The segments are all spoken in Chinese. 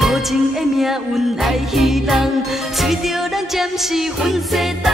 无情的命运来戏弄，随着咱暂时分西东。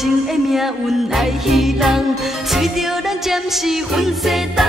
情的命运来戏弄，随着咱暂时分西东，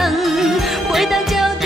袂当照。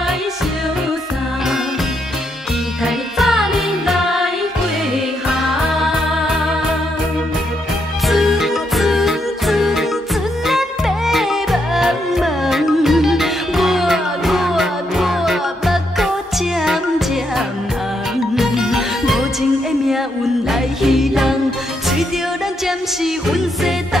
暂时分西东，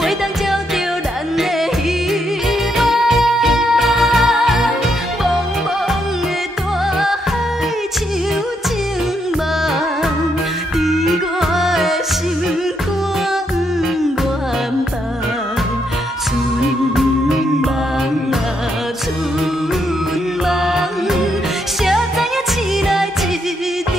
袂当。